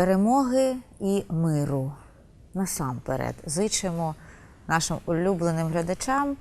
перемоги і миру насамперед зичимо нашим улюбленим глядачам.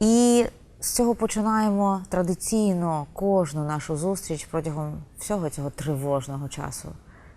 І з цього починаємо традиційно кожну нашу зустріч протягом всього цього тривожного часу,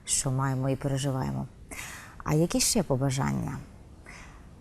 що маємо і переживаємо. А які ще побажання?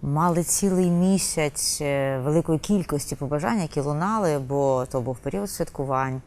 Мали цілий місяць е, великої кількості побажань, які лунали, бо то був період святкувань,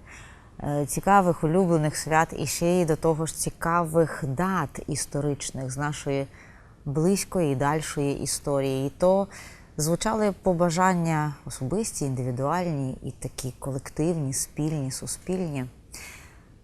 цікавих улюблених свят і ще й до того ж цікавих дат історичних з нашої близької і дальшої історії. І то звучали побажання особисті, індивідуальні і такі колективні, спільні, суспільні.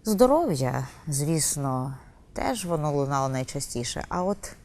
Здоров'я, звісно, теж воно лунало найчастіше. А от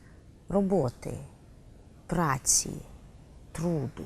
роботи, праці, труду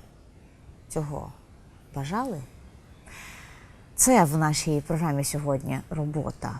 цього бажали? Це в нашій програмі сьогодні робота,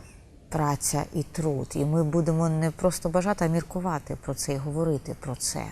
праця і труд. І ми будемо не просто бажати, а міркувати про це і говорити про це.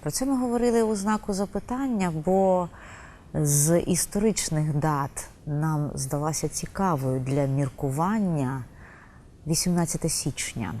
Про це ми говорили у знаку запитання, бо з історичних дат нам здалася цікавою для міркування 18 січня.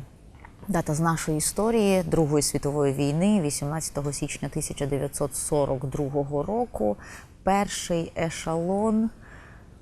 Дата з нашої історії Другої світової війни, 18 січня 1942 року. Перший ешалон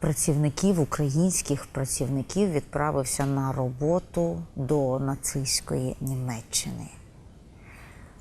працівників, українських працівників, відправився на роботу до нацистської Німеччини.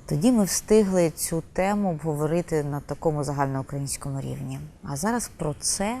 Тоді ми встигли цю тему обговорити на такому загальноукраїнському рівні. А зараз про це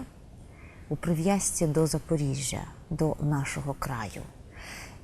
у прив'язці до Запоріжжя, до нашого краю.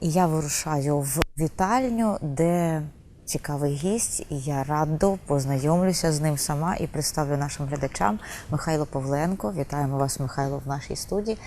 І я вирушаю в вітальню, де цікавий гість, і я радо познайомлюся з ним сама і представлю нашим глядачам Михайло Павленко. Вітаємо вас, Михайло, в нашій студії.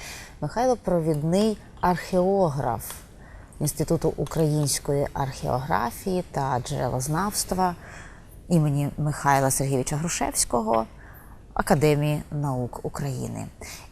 Михайло провідний археограф Інституту української археографії та джерелознавства імені Михайла Сергійовича Грушевського. Академії наук України.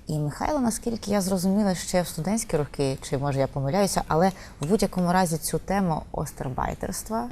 І Михайло, наскільки я зрозуміла, ще в студентські роки, чи може я помиляюся, але в будь-якому разі цю тему остербайтерства,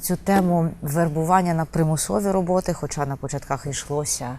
цю тему вербування на примусові роботи, хоча на початках йшлося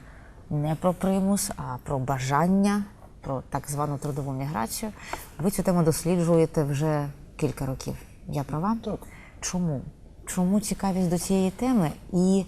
не про примус, а про бажання, про так звану трудову міграцію. Ви цю тему досліджуєте вже кілька років. Я права? Так. Чому? Чому цікавість до цієї теми? І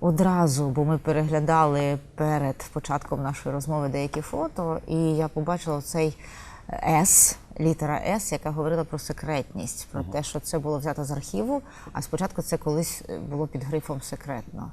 одразу, бо ми переглядали перед початком нашої розмови деякі фото, і я побачила цей С, літера С, яка говорила про секретність, про те, що це було взято з архіву, а спочатку це колись е, було під грифом секретно.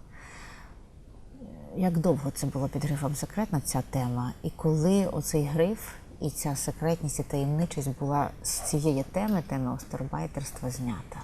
Як довго це було під грифом секретна ця тема? І коли оцей гриф і ця секретність і таємничість була з цієї теми, теми остербайтерства знята?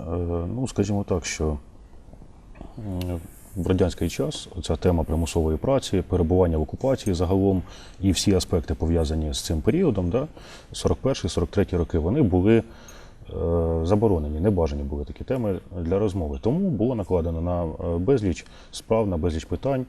Е, Ну, скажімо так, що в радянський час ця тема примусової праці, перебування в окупації загалом і всі аспекти пов'язані з цим періодом, да, 41-43 роки, вони були е, заборонені, небажані були такі теми для розмови. Тому було накладено на е, безліч справ, на безліч питань.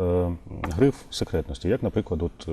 е, Гриф секретності, як, наприклад, от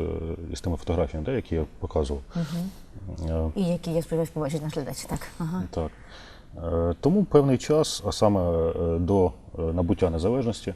із тими фотографіями, да, які я показував. Е, І які, я сподіваюся, побачить наш глядач. Так. Ага. Так. Е, Тому певний час, а саме е, до е, набуття незалежності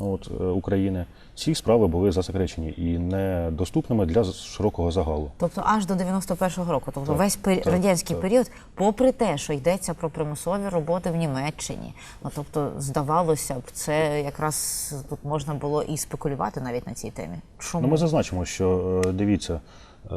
от, України, ці справи були засекречені і недоступними для широкого загалу. Тобто аж до 91-го року, тобто Так, весь пер- так, радянський так. період, попри те, що йдеться про примусові роботи в Німеччині. Ну тобто, здавалося б, це якраз тут можна було і спекулювати навіть на цій темі. Чому? Ну, ми зазначимо, що дивіться,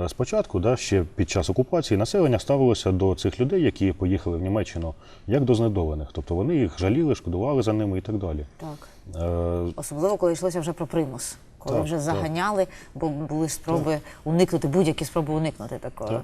спочатку, да, ще під час окупації, населення ставилося до цих людей, які поїхали в Німеччину, як до знедолених. Тобто вони їх жаліли, шкодували за ними і так далі. Так. Е, Особливо, коли йшлося вже про примус, коли Так, вже так. заганяли, бо були спроби уникнути, будь-які спроби уникнути такого. Так.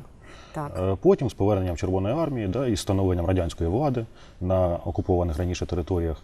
Так. Е, Потім, з поверненням Червоної армії да, і становленням радянської влади на окупованих раніше територіях, е,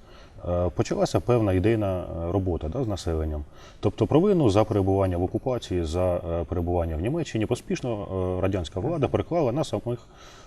почалася певна ідейна е, робота да, з населенням. Тобто провину за перебування в окупації, за е, перебування в Німеччині поспішно е, радянська влада переклала на самих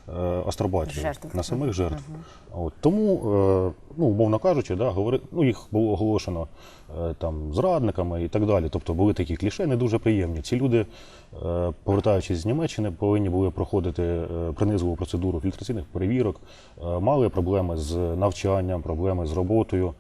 е, остробатів, на самих жертв. От, тому, е, ну, умовно кажучи, да, говори, ну, їх було оголошено е, там, зрадниками і так далі. Тобто були такі кліше не дуже приємні. Ці люди, е, повертаючись з Німеччини, повинні були проходити е, принизливу процедуру фільтраційних перевірок, мали проблеми з навчанням, проблеми з роботою.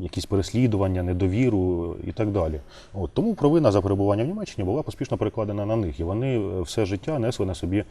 якісь переслідування, недовіру і так далі. От, тому провина за перебування в Німеччині була поспішно перекладена на них, і вони все життя несли на собі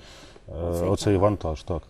е, оцей вантаж. Так.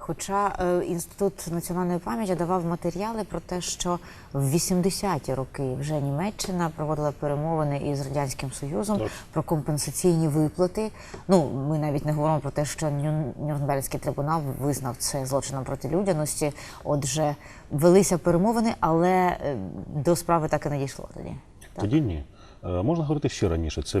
Хоча е, інститут національної пам'яті давав матеріали про те, що в 80-ті роки вже Німеччина проводила перемовини із радянським союзом Так. про компенсаційні виплати. Ну ми навіть не говоримо про те, що Нюр- Нюрнберзький трибунал визнав це злочином проти людяності. Отже, велися перемовини, але е, до справи так і не дійшло тоді. Так. Тоді ні. Е, Можна говорити ще раніше. Це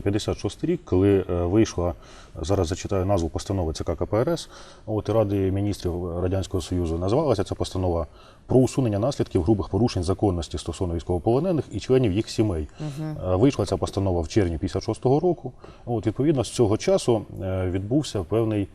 56 рік, коли е, вийшла зараз зачитаю назву постанови ЦК КПРС от і Ради міністрів Радянського Союзу. Називалася ця постанова про усунення наслідків грубих порушень законності стосовно військовополонених і членів їх сімей. Е, Вийшла ця постанова в червні 56-го року. От відповідно з цього часу е, відбувся певний.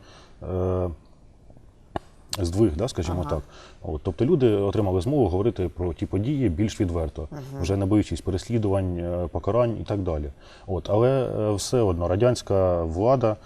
Здвиг, да, скажімо Ага. так. От, тобто люди отримали змогу говорити про ті події більш відверто, вже не боючись переслідувань, е, покарань і так далі. От, але е, все одно радянська влада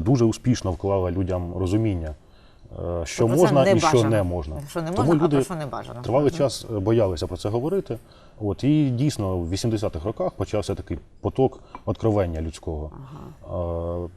дуже успішно вклала людям розуміння, е, що можна і що не можна. Що не Тому можна, а люди про що не бажано. тривалий час боялися про це говорити. От, і дійсно в 80-х роках почався такий поток откровення людського. Е,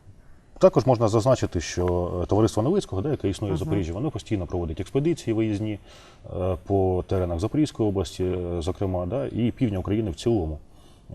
також можна зазначити, що е, товариство Новицького, яке існує в Запоріжжі, воно постійно проводить експедиції виїзні е, по теренах Запорізької області, е, зокрема, да, і півдня України в цілому.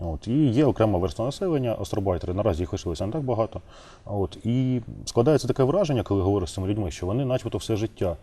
От, і є окрема верства населення, остробайтери, наразі їх лишилося не так багато. От, і складається таке враження, коли говориш з цими людьми, що вони начебто все життя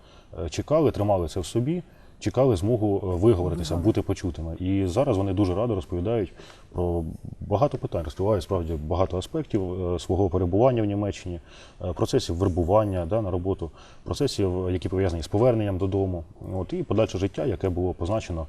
чекали, тримали це в собі, чекали змогу е, виговоритися, бути почутими. І зараз вони дуже радо розповідають про багато питань, розкривають справді багато аспектів е, свого перебування в Німеччині, е, процесів вербування да, на роботу, процесів, які пов'язані з поверненням додому, от, і подальше життя, яке було позначено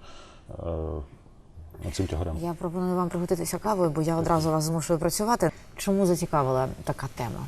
цим тягарем. Я пропоную вам приготуватися кавою, бо я одразу вас змушую працювати. Чому зацікавила така тема?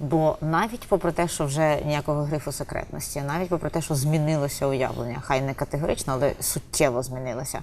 Бо навіть попри те, що вже ніякого грифу секретності, навіть попри те, що змінилося уявлення, хай не категорично, але суттєво змінилося.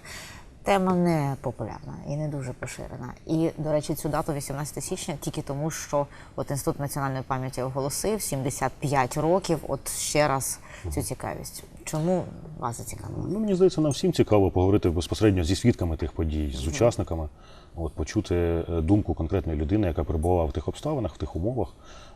Тема не популярна і не дуже поширена. І, до речі, цю дату 18 січня тільки тому, що от Інститут національної пам'яті оголосив 75 років. От ще раз цю цікавість. Чому вас зацікавило? Ну, мені здається, нам всім цікаво поговорити безпосередньо зі свідками тих подій, з учасниками, от, почути е, думку конкретної людини, яка перебувала в тих обставинах, в тих умовах.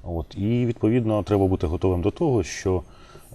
От, і відповідно треба бути готовим до того, що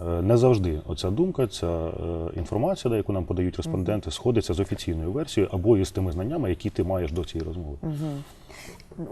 е, не завжди оця думка, ця е, інформація, да, яку нам подають респонденти, сходиться з офіційною версією або із тими знаннями, які ти маєш до цієї розмови.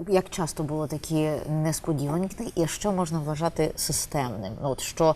Як часто було такі несподівані і що можна вважати системним? Ну от що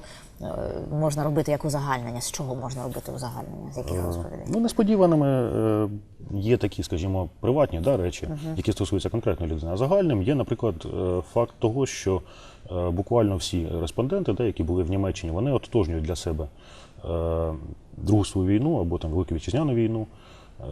можна робити як узагальнення? З чого можна робити узагальнення? З яких розповідей? Ну, несподіваними е, є такі, скажімо, приватні да, речі, які стосуються конкретної людини. А загальним є, наприклад, е, факт того, що е, буквально всі респонденти, да, які були в Німеччині, вони ототожнюють для себе е, Другу свою війну або там Велику Вітчизняну війну е,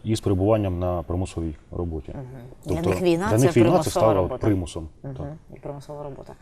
із перебуванням на примусовій роботі. Для них війна для це них війна це стало робота. примусом. Так. І примусова робота.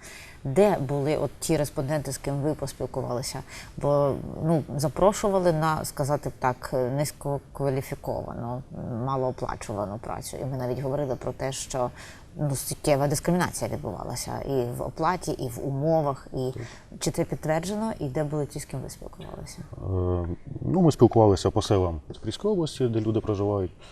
Де були от ті респонденти, з ким ви поспілкувалися? Бо ну запрошували на сказати так низькокваліфіковану, малооплачувану працю. І ми навіть говорили про те, що ну суттєва дискримінація відбувалася і в оплаті, і в умовах. І чи це підтверджено, і де були ті, з ким ви спілкувалися? Е, Ну, ми спілкувалися по селам Запорізької області, де люди проживають.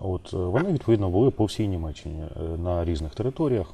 От е, вони відповідно були по всій Німеччині е, на різних територіях.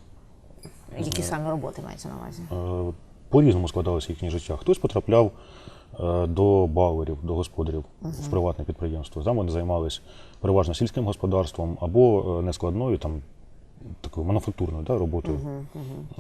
Які саме роботи мається на увазі? Е, По-різному складалося їхнє життя. Хтось потрапляв до бауерів, до господарів в приватне підприємство. Там вони займалися переважно сільським господарством або нескладною там. Такою мануфактурною да, роботою.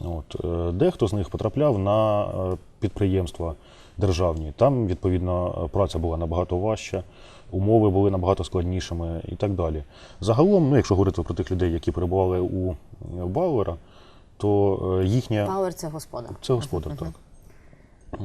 От, е, дехто з них потрапляв на е, підприємства державні. Там, відповідно, праця була набагато важча, умови були набагато складнішими і так далі. Загалом, ну, якщо говорити про тих людей, які перебували у е, Бауера, то їхнє Пауер це господар. це господар, так.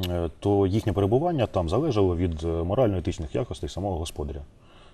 Е, То їхнє перебування там залежало від морально-етичних якостей самого господаря.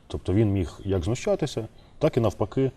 Тобто він міг як знущатися, так і навпаки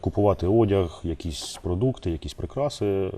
купувати одяг, якісь продукти, якісь прикраси. е,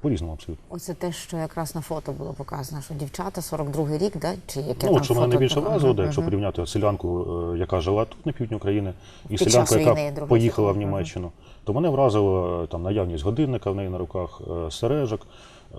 По-різному абсолютно. Оце те, що якраз на фото було показано, що дівчата 42-й рік, да? Чи яке Ну, там що мене фото найбільше вразило, да, якщо порівняти селянку, е, яка жила тут на півдні України, і Під селянку, час яка війни, Другої поїхала в світової. Німеччину, то мене вразило е, там наявність годинника в неї на руках, е, сережок, е,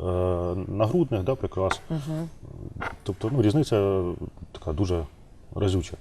нагрудних да, прикрас. Тобто ну, різниця така дуже разюче.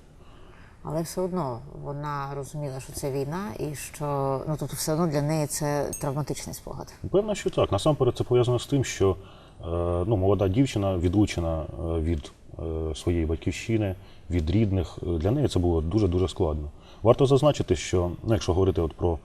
Але все одно вона розуміла, що це війна, і що ну тобто, все одно для неї це травматичний спогад. Певно, що так. Насамперед це пов'язано з тим, що е, ну, молода дівчина відлучена е, від е, своєї батьківщини, від рідних. Для неї це було дуже-дуже складно. Варто зазначити, що ну, якщо говорити от про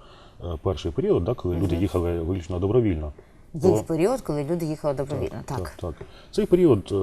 перший період, да, коли люди їхали виключно добровільно, Був період, коли люди їхали добровільно. Так, так, так. Цей період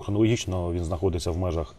хронологічно він знаходиться в межах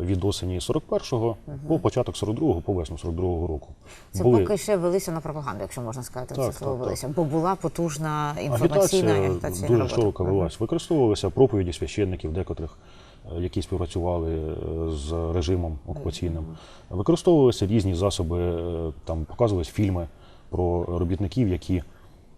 від осені 41-го по початок 42-го, по весну 42-го року. це Були- поки ще велися на пропаганду, якщо можна сказати, Так, це слово велися. Бо була потужна інформаційна Агітація агітаційна дуже широко велась. Використовувалися проповіді священників, декотрих, е, які співпрацювали е, з режимом окупаційним. Використовувалися різні засоби, е, там показувались фільми про робітників, які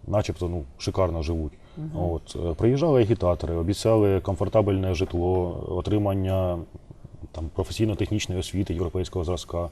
начебто ну, шикарно живуть. От, е, приїжджали агітатори, обіцяли комфортабельне житло, отримання там, професійно-технічної освіти європейського зразка,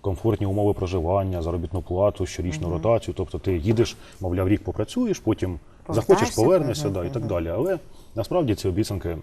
комфортні умови проживання, заробітну плату, щорічну ротацію. Тобто ти їдеш, мовляв, рік попрацюєш, потім захочеш, повернешся да, і так далі. Але насправді ці обіцянки е,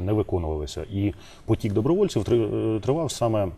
не виконувалися. І потік добровольців е, тривав саме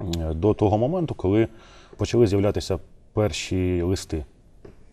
е, до того моменту, коли почали з'являтися перші листи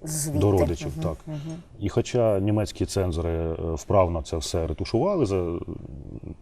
Звідти. до родичів. Так. І хоча німецькі цензори е, вправно це все ретушували,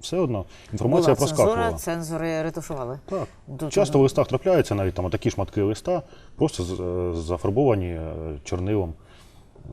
все одно інформація Була цензура, цензори ретушували. Так. Дуже- Часто в листах трапляються навіть там такі шматки листа, просто е, зафарбовані е, чорнилом.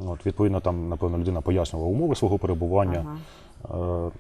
От, відповідно, там, напевно, людина пояснювала умови свого перебування. Е,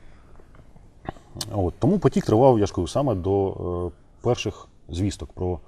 От, тому потік тривав, я ж кажу, саме до перших звісток про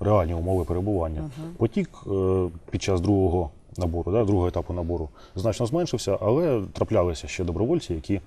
реальні умови перебування. Потік е, під час другого набору, да, другого етапу набору значно зменшився, але траплялися ще добровольці, які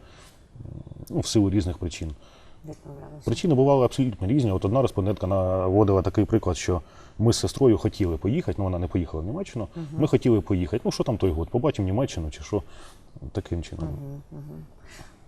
ну, в силу різних причин. Причини бували абсолютно різні. От одна респондентка наводила такий приклад, що ми з сестрою хотіли поїхати, ну вона не поїхала в Німеччину. Ми хотіли поїхати. Ну що там той год? Побачимо Німеччину чи що таким чином.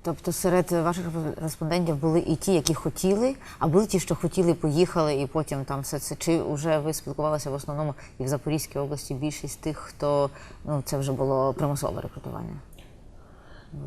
Тобто серед ваших респондентів були і ті, які хотіли, а були ті, що хотіли, поїхали, і потім там все це. Чи вже ви спілкувалися в основному і в Запорізькій області більшість тих, хто ну це вже було примусове рекрутування?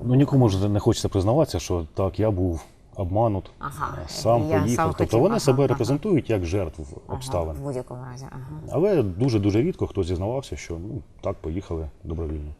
Ну нікому ж не хочеться признаватися, що так, я був обманут, Ага, сам я поїхав. сам тобто хотів, вони ага, себе ага. репрезентують як жертв Ага, обставин. в будь-якому разі. Ага. Але дуже дуже рідко хто зізнавався, що ну так поїхали добровільно.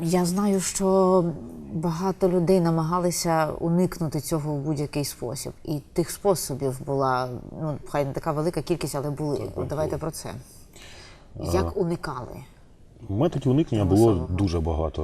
Я знаю, що багато людей намагалися уникнути цього в будь-який спосіб. І тих способів була ну хай не така велика кількість, але були. От давайте про це. Як уникали? Методів уникнення було дуже багато.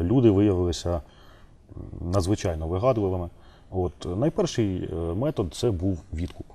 Е, Люди виявилися надзвичайно вигадливими. От найперший е, метод це був відкуп.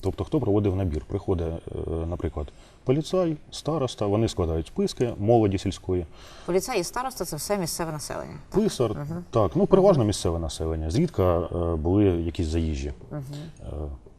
Тобто, хто проводив набір? Приходить, е, наприклад, поліцай, староста, вони складають списки молоді сільської, Поліцай і староста це все місцеве населення. писар, так, ну переважно місцеве населення. Зрідка е, були якісь заїжджі е,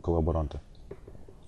колаборанти.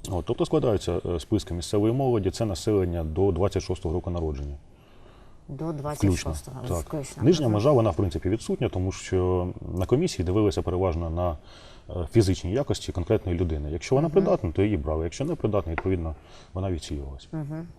От, тобто складаються е, списки місцевої молоді, це населення до 26-го року народження. До 26-го. Так. Включно. Нижня межа, вона в принципі відсутня, тому що на комісії дивилися переважно на фізичні якості конкретної людини. Якщо вона придатна, то її брали. Якщо не придатна, відповідно, вона відсіювалася.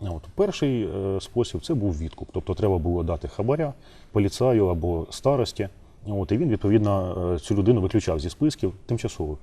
От. Перший е, спосіб це був відкуп. Тобто треба було дати хабаря поліцаю або старості. От, і він, відповідно, е, цю людину виключав зі списків тимчасово,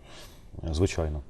е, звичайно.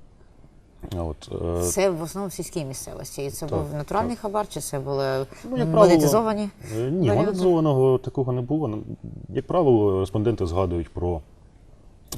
От, Це в основному в сільській місцевості. І це був натуральний хабар, чи це були Ну, правило, монетизовані? Е, Ні, монетизованого такого не було. Ну, Як правило, респонденти згадують про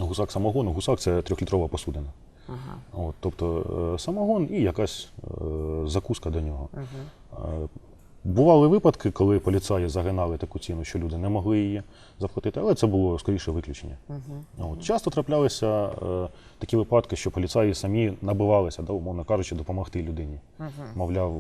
гусак самогону. Гусак це трьохлітрова посудина. Ага. От, тобто е, самогон і якась е, закуска до нього. Е, Бували випадки, коли поліцаї загинали таку ціну, що люди не могли її заплатити, але це було скоріше виключення. От. Часто траплялися е, такі випадки, що поліцаї самі набивалися, да, умовно кажучи, допомогти людині. Мовляв,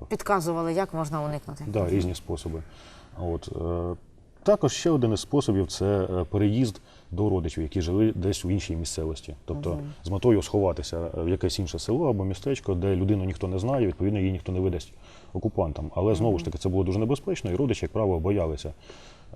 е, Підказували, як можна уникнути. Да, різні способи. От, е, також ще один із способів це е, переїзд до родичів, які жили десь у іншій місцевості. Тобто з метою сховатися в якесь інше село або містечко, де людину ніхто не знає, відповідно, її ніхто не видасть окупантам. Але знову ж таки це було дуже небезпечно, і родичі, як правило, боялися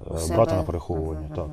е, брати на переховування. Так.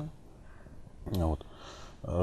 От.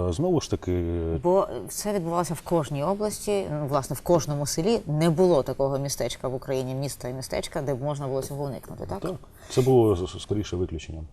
Е, Знову ж таки, Бо це відбувалося в кожній області, ну, власне, в кожному селі не було такого містечка в Україні, міста і містечка, де б можна було цього уникнути, так? так, це було скоріше виключенням.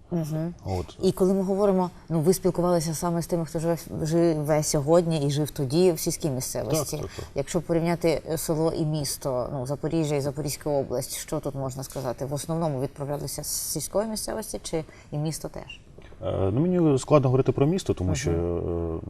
От. І коли ми говоримо, ну ви спілкувалися саме з тими, хто живе, живе сьогодні і жив тоді в сільській місцевості. Так, так, так. Якщо порівняти е, село і місто, ну Запоріжжя і Запорізька область, що тут можна сказати? В основному відправлялися з сільської місцевості чи і місто теж? Е, Ну, мені складно говорити про місто, тому що е,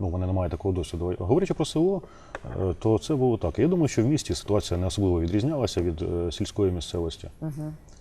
ну, в мене немає такого досвіду. Говорячи про село, е, то це було так. Я думаю, що в місті ситуація не особливо відрізнялася від сільської місцевості.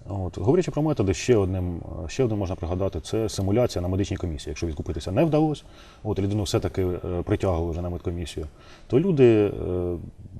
От. Говорячи про методи, ще одним, ще одним можна пригадати, це симуляція на медичній комісії. Якщо відкупитися не вдалося, от людину все-таки притягували вже на медкомісію, то люди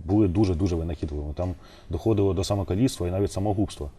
були дуже-дуже винахідливими. Там доходило до самокаліцтва і навіть самогубства.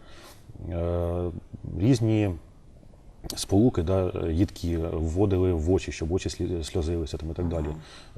Різні сполуки, да, їдкі вводили в очі, щоб очі сльозилися там, і так далі.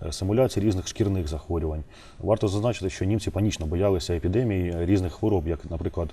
Е, Симуляції різних шкірних захворювань. Варто зазначити, що німці панічно боялися епідемій різних хвороб, як, наприклад,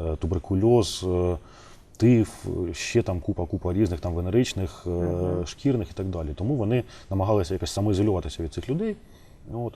е, туберкульоз, е, тиф, е, ще там купа-купа різних там венеричних, е, шкірних і так далі. Тому вони намагалися якось самоізолюватися від цих людей. От.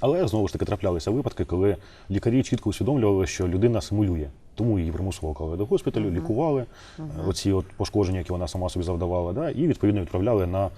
Але знову ж таки траплялися випадки, коли лікарі чітко усвідомлювали, що людина симулює. Тому її примусово клали до госпіталю, лікували е, оці от пошкодження, які вона сама собі завдавала, да, і відповідно відправляли на е,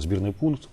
збірний пункт,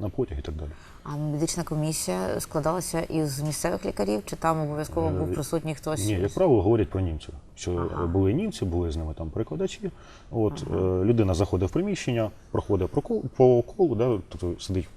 на потяг і так далі. А медична комісія складалася із місцевих лікарів, чи там обов'язково був присутній хтось? Ні, як правило, говорять про німців. Що е, були німці, були з ними там перекладачі. От е, людина заходить в приміщення, проходить по колу, да, тобто сидить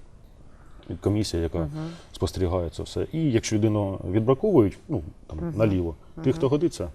комісія, яка спостерігає це все. І якщо людину відбраковують, ну там наліво, тих, хто годиться,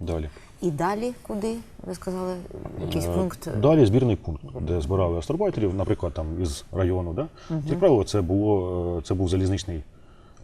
далі. І далі куди? Ви сказали, якийсь Е, пункт? Далі збірний пункт, де збирали астробайтерів, наприклад, там із району. Да? Як правило, це було е, це був залізничний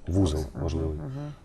вузол важливий.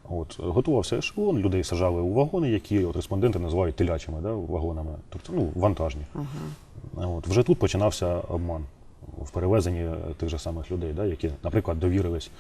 От готувався ешелон, людей сажали у вагони, які от, респонденти називають телячими да, вагонами, тобто ну вантажні. От вже тут починався обман в перевезенні е, тих же самих людей, да, які, наприклад, довірились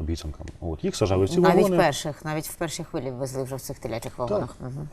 обіцянкам. От їх сажали в ці навіть вагони. перших, навіть в першій хвилі везли вже в цих телячих вагонах. Мгм.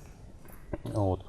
От.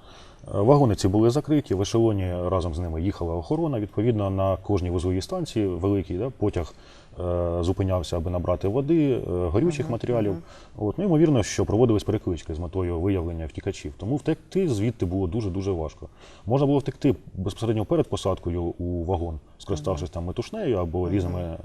Е, Вагони ці були закриті, в ешелоні разом з ними їхала охорона. Відповідно, на кожній вузловій станції великий да, потяг е, зупинявся, аби набрати води, е, горючих матеріалів. От. Ну, ймовірно, що проводились переклички з метою виявлення втікачів. Тому втекти звідти було дуже-дуже важко. Можна було втекти безпосередньо перед посадкою у вагон, скориставшись там метушнею або різними е,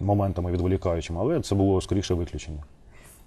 моментами відволікаючими, але це було скоріше виключення.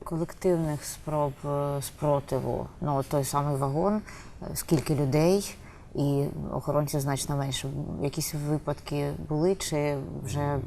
Колективних спроб е, спротиву, ну той самий вагон, е, скільки людей, і охоронців значно менше. Якісь випадки були, чи вже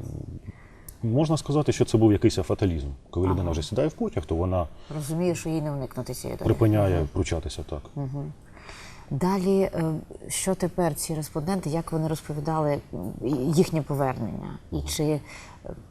Можна сказати, що це був якийсь фаталізм. Коли людина вже сідає в потяг, то вона розуміє, що їй не уникнути цієї долі? припиняє вручатися так. Далі, е, що тепер ці респонденти, як вони розповідали їхнє повернення? І чи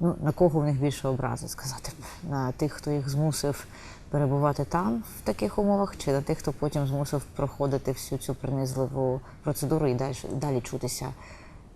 ну, на кого в них більше образи сказати? На тих, хто їх змусив перебувати там в таких умовах, чи на тих, хто потім змусив проходити всю цю принизливу процедуру і далі, далі чутися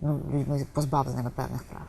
ну, людьми позбавленими певних прав?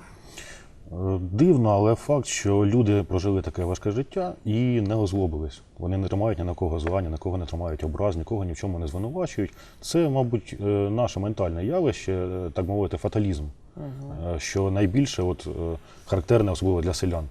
Е, Дивно, але факт, що люди прожили таке важке життя і не озлобились. Вони не тримають ні на кого зла, ні на кого не тримають образ, нікого ні в чому не звинувачують. Це, мабуть, е, наше ментальне явище, е, так мовити, фаталізм, Е, що найбільше от, е, характерне особливо для селян.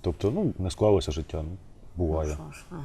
Тобто, ну, не склалося життя, ну, буває. Що ж, ага.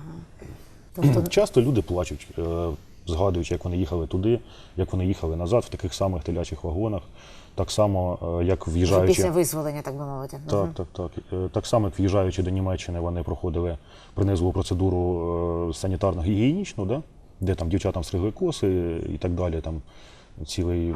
Тобто Часто люди плачуть, е, згадуючи, як вони їхали туди, як вони їхали назад в таких самих телячих вагонах. Так само, як в'їжджаючи. після визволення, так би мовити. Так, так, так. Так само, як в'їжджаючи до Німеччини, вони проходили принизову процедуру санітарно-гігієнічну, да? де там дівчатам стригли коси і так далі. Там цілий е,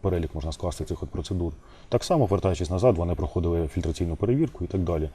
перелік можна скласти цих от процедур. Так само, вертаючись назад, вони проходили фільтраційну перевірку і так далі.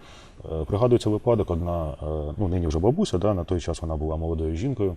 Е, Пригадується випадок, одна, е, ну нині вже бабуся, да? на той час вона була молодою жінкою,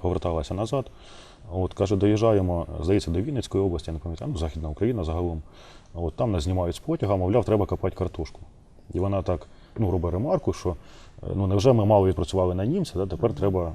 поверталася назад. От, каже, доїжджаємо, здається, до Вінницької області, я не пам'ятаю, ну, Західна Україна загалом. От, там нас знімають з потяга, мовляв, треба копати картошку. І вона так ну, робить ремарку, що ну, невже ми мало відпрацювали на німця, да? тепер треба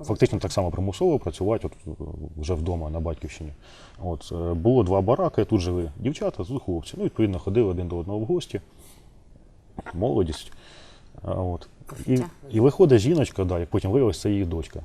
фактично так само примусово працювати от, е, вже вдома на батьківщині. От, е, було два бараки, тут жили дівчата, тут хлопці. Ну, відповідно, ходили один до одного в гості. Молодість. От. І, і виходить жіночка, да, як потім виявилось, це її дочка.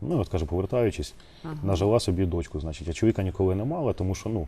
Ну, от каже, повертаючись, нажила собі дочку, значить, а чоловіка ніколи не мала, тому що ну, е,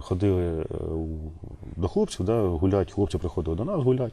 ходили е, до хлопців, да, гулять, хлопці приходили до нас гулять.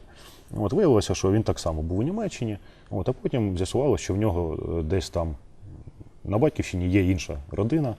От, виявилося, що він так само був у Німеччині, от, а потім з'ясувалося, що в нього е, десь там на батьківщині є інша родина.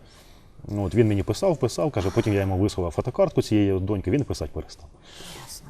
От він мені писав, писав, каже, потім я йому вислала фотокартку цієї доньки, він писати перестав. Ясно.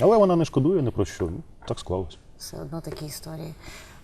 Але вона не шкодує ні про що. Ну, так склалось. Все одно такі історії.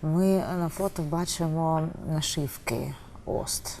Ми на фото бачимо нашивки ОСТ.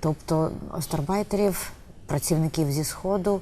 Тобто остарбайтерів, працівників зі Сходу,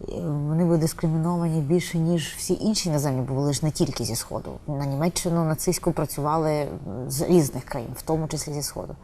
е, вони були дискриміновані більше, ніж всі інші іноземні, бо були ж не тільки зі Сходу. На Німеччину нацистську працювали з різних країн, в тому числі зі Сходу.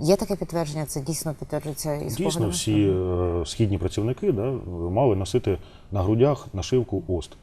Є таке підтвердження, це дійсно підтверджується із Дійсно, спогадами? всі е, східні працівники да, мали носити на грудях нашивку ОСТ,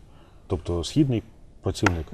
тобто східний працівник.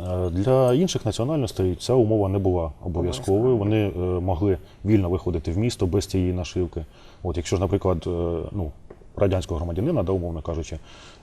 Е, Для інших національностей ця умова не була обов'язковою. Вони е, могли вільно виходити в місто без цієї нашивки. От, якщо ж, наприклад, е, ну, радянського громадянина, да, умовно кажучи,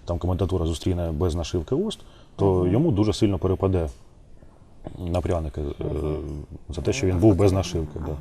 там комендатура зустріне без нашивки ОСТ, то йому дуже сильно перепаде на пряники е, за те, що він був без нашивки. Да.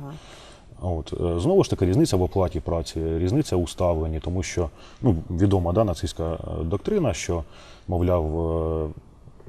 От. е, Знову ж таки, різниця в оплаті праці, різниця у ставленні, тому що ну, відома да, нацистська доктрина, що, мовляв,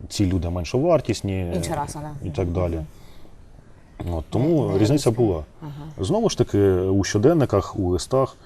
ці люди меншовартісні Інша раса, да. і так далі. От, тому різниця була. Знову ж таки, у щоденниках, у листах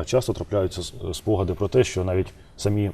е, часто трапляються спогади про те, що навіть самі, е,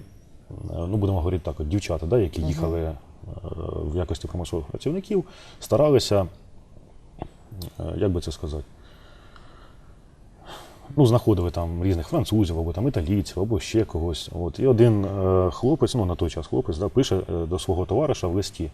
ну будемо говорити так, от дівчата, да, які їхали е, в якості примусових працівників, старалися, як би це сказати, ну, знаходили там різних французів, або там італійців, або ще когось. От. І один е, хлопець, ну на той час хлопець, да, пише до свого товариша в листі.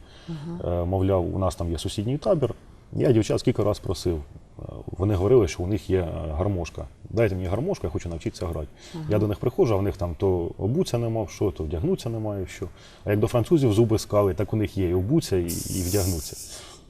Е, мовляв, у нас там є сусідній табір. Я дівчат скільки раз просив. Е, Вони говорили, що у них є е, гармошка. Дайте мені гармошку, я хочу навчитися грати. Я до них приходжу, а в них там то обуця нема що, то вдягнуться немає що. А як до французів зуби скали, так у них є і обуця, і, і вдягнуться.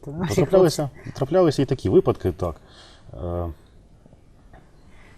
Ну, Траплялися, траплялися і такі випадки, так.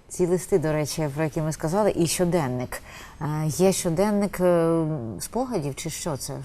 Ці листи, до речі, про які ми сказали, і щоденник. Е, Є щоденник е, спогадів, чи що це?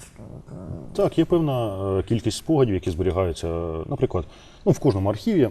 Так, є певна е, кількість спогадів, які зберігаються, наприклад, ну, в кожному архіві,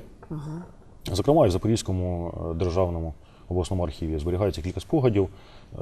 зокрема і в Запорізькому державному обласному архіві зберігається кілька спогадів,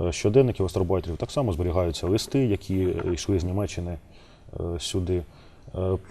щоденників астробайтерів. Так само зберігаються листи, які йшли з Німеччини сюди.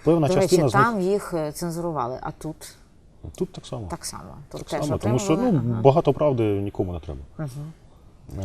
Певна До частина речі, там їх цензурували, а тут тут так само. так само. Тут Так теж само, тому що ну. Ага. багато правди нікому не треба.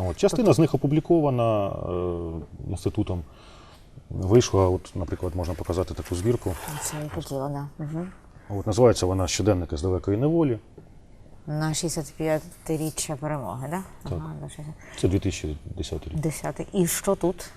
От, частина з них опублікована е, інститутом. Вийшла, от, наприклад, можна показати таку збірку. Це я хотіла, да. Угу. От, називається вона Щоденники з далекої неволі. На 65-річчя перемоги, да? Ага, до 60. Це 2010 рік. Десятий. І що тут?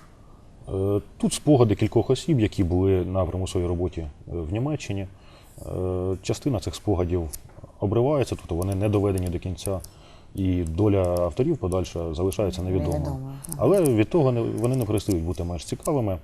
Е, Тут спогади кількох осіб, які були на примусовій роботі е, в Німеччині. Е, Частина цих спогадів обривається, тобто вони не доведені до кінця, і доля авторів подальша залишається невідомою. Але від того не- вони не перестають бути менш цікавими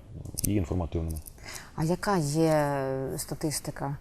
і інформативними. А яка є статистика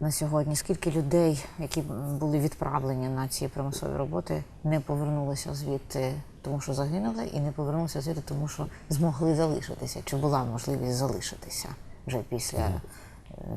на сьогодні? Скільки людей, які були відправлені на ці примусові роботи, не повернулися звідти, тому що загинули, і не повернулися звідти, тому що змогли залишитися? Чи була можливість залишитися вже після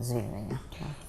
звільнення?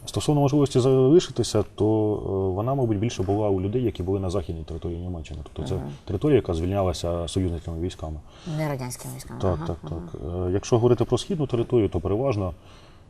Стосовно можливості залишитися, то е, вона, мабуть, більше була у людей, які були на західній території Німеччини. Тобто це територія, яка звільнялася союзницькими військами. Не радянськими військами. Так, Ага, так, ага. так. Е, Якщо говорити про східну територію, то переважно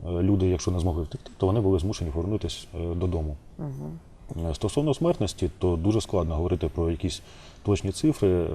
е, люди, якщо не змогли втекти, то вони були змушені повернутися додому. Е, Стосовно смертності, то дуже складно говорити про якісь точні цифри.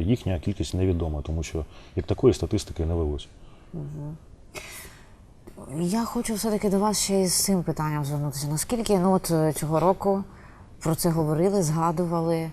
Їхня кількість невідома, тому що як такої статистики не велось. Я хочу все-таки до вас ще із цим питанням звернутися. Наскільки ну от е, цього року про це говорили, згадували?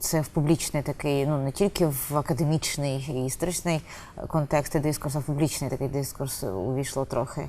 Це в публічний такий, ну не тільки в академічний і історичний контекст і дискурс, а в публічний такий дискурс увійшло трохи.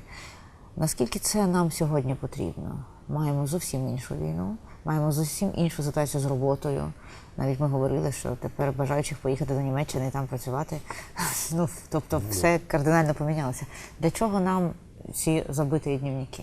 Наскільки це нам сьогодні потрібно? Маємо зовсім іншу війну, маємо зовсім іншу ситуацію з роботою. Навіть ми говорили, що тепер бажаючих поїхати до Німеччини і там працювати. Ну тобто, все кардинально помінялося. Для чого нам ці забиті днівники?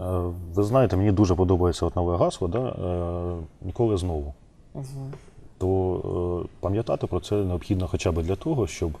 Е, Ви знаєте, мені дуже подобається от нове гасло, да? е, ніколи знову. То е, пам'ятати про це необхідно хоча б для того, щоб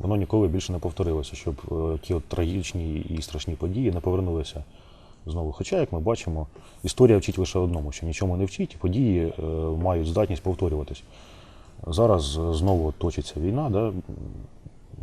воно ніколи більше не повторилося, щоб ті от трагічні і страшні події не повернулися Знову, хоча, як ми бачимо, історія вчить лише одному, що нічому не вчить, і події мають здатність повторюватись. Зараз знову точиться війна да,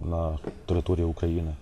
на території України.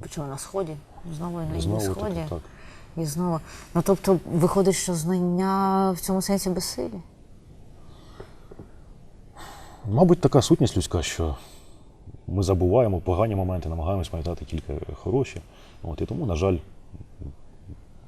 Причому на сході, знову і на, Знову сході. так. І знову. Ну тобто, виходить, що знання в цьому сенсі безсилі. Мабуть, така сутність людська, що ми забуваємо погані моменти, намагаємось пам'ятати тільки хороші. От, і тому, на жаль,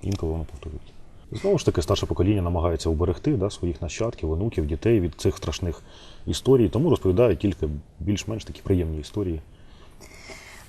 інколи воно повторюється. Знову ж таки, старше покоління намагається уберегти да, своїх нащадків, онуків, дітей від цих страшних історій, тому розповідають тільки більш-менш такі приємні історії.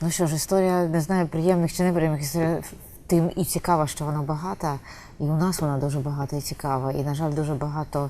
Ну що ж, історія не знаю, приємних чи неприємних історія тим і цікава, що вона багата, і у нас вона дуже багата і цікава. І, на жаль, дуже багато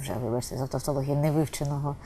вже вибачте за тавтологію невивченого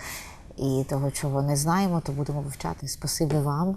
і того, чого не знаємо, то будемо вивчати. Спасибі вам.